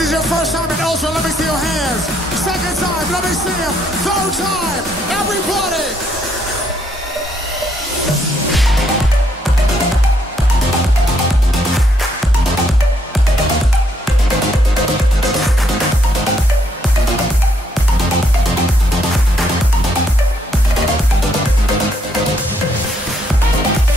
First time in Ultra, let me see your hands. Second time, let me see them. Third time, everybody.